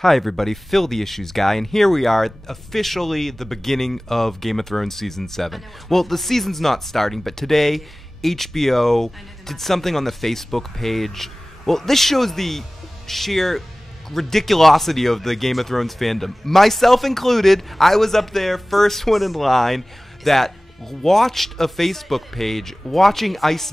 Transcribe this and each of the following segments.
Hi, everybody. Phil the Issues Guy, and here we are, officially the beginning of Game of Thrones Season 7. Well, the season's not starting, but today, HBO did something on the Facebook page. Well, this shows the sheer ridiculosity of the Game of Thrones fandom. Myself included, I was up there, first one in line, that watched a Facebook page watching ice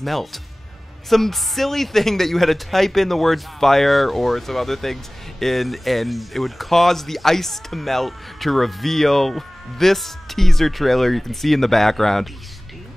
melt. Some silly thing that you had to type in the word fire or some other things in, and it would cause the ice to melt to reveal this teaser trailer you can see in the background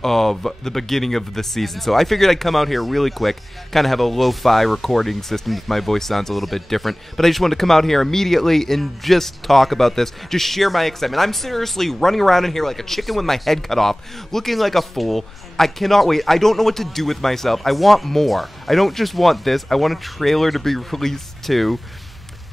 of the beginning of the season. So I figured I'd come out here really quick, kind of have a lo-fi recording system if my voice sounds a little bit different, but I just wanted to come out here immediately and just talk about this, just share my excitement. I'm seriously running around in here like a chicken with my head cut off, looking like a fool. I cannot wait. I don't know what to do with myself. I want more. I don't just want this. I want a trailer to be released too.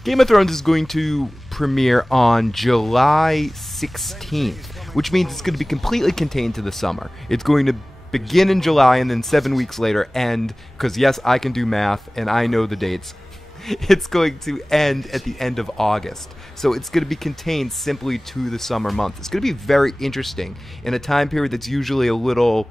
Game of Thrones is going to premiere on July 16th, which means it's going to be completely contained to the summer. It's going to begin in July and then seven weeks later end, because yes, I can do math and I know the dates. It's going to end at the end of August. So it's going to be contained simply to the summer month. It's going to be very interesting in a time period that's usually a little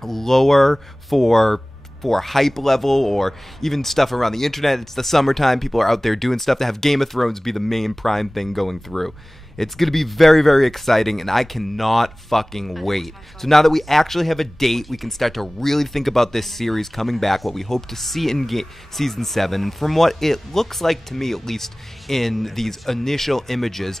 lower for for hype level or even stuff around the internet. It's the summertime. People are out there doing stuff to have Game of Thrones be the main prime thing going through. It's going to be very, very exciting, and I cannot fucking wait. So now that we actually have a date, we can start to really think about this series coming back, what we hope to see in ga- season 7. And from what it looks like to me, at least in these initial images,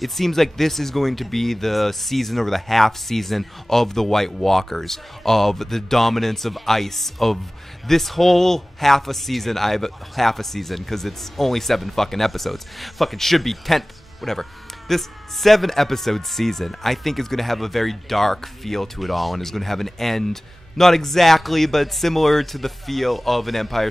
it seems like this is going to be the season or the half season of the White Walkers, of the dominance of ice, of this whole half a season. I have half a season because it's only seven fucking episodes. Fucking should be ten, whatever this seven episode season, I think, is going to have a very dark feel to it all and is going to have an end. Not exactly, but similar to the feel of an Empire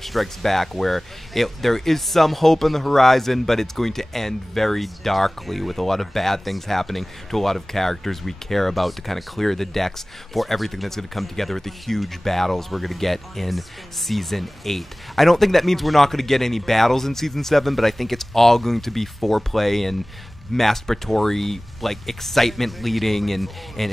Strikes Back, where it, there is some hope on the horizon, but it's going to end very darkly with a lot of bad things happening to a lot of characters we care about to kind of clear the decks for everything that's going to come together with the huge battles we're going to get in season 8. I don't think that means we're not going to get any battles in season 7, but I think it's all going to be foreplay and masturbatory like excitement leading and and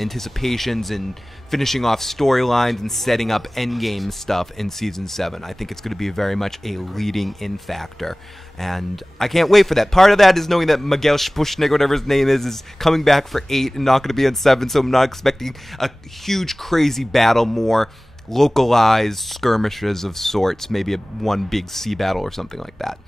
anticipations and finishing off storylines and setting up endgame stuff in season 7 i think it's going to be very much a leading in factor. And i can't wait for that. Part of that is knowing that miguel Sapochnik whatever his name is is coming back for 8 and not going to be in 7 so i'm not expecting a huge crazy battle more localized skirmishes of sorts maybe a one big sea battle or something like that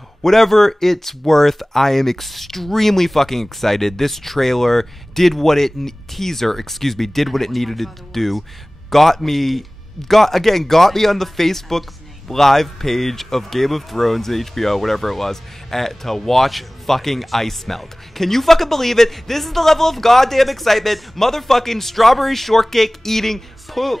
whatever it's worth, I am extremely fucking excited. This trailer did what it teaser, excuse me, did what it needed to do. Got me got again, got me on the Facebook live page of Game of Thrones HBO, whatever it was, at, to watch fucking ice melt. Can you fucking believe it? This is the level of goddamn excitement. Motherfucking strawberry shortcake eating, poop,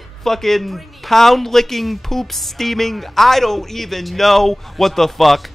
fucking pound licking, poop steaming. I don't even know what the fuck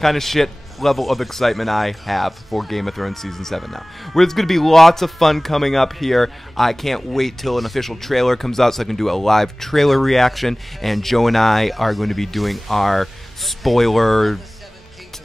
kind of shit level of excitement I have for Game of Thrones Season 7 now. Where there's going to be lots of fun coming up here. I can't wait till an official trailer comes out so I can do a live trailer reaction. And Joe and I are going to be doing our spoiler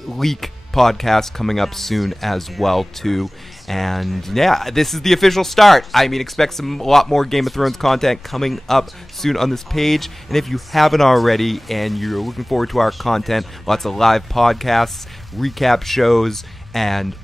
leak podcast coming up soon as well too. And yeah, this is the official start. I mean, expect some a lot more Game of Thrones content coming up soon on this page. And if you haven't already and you're looking forward to our content, lots of live podcasts, recap shows, and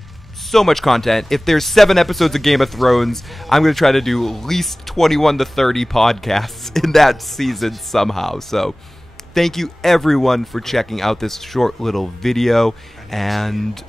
so much content. If there's seven episodes of Game of Thrones, I'm going to try to do at least 21 to 30 podcasts in that season somehow. So thank you everyone for checking out this short little video. And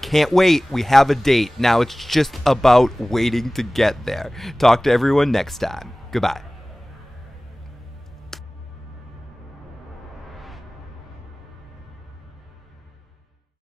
can't wait. We have a date. Now it's just about waiting to get there. Talk to everyone next time. Goodbye.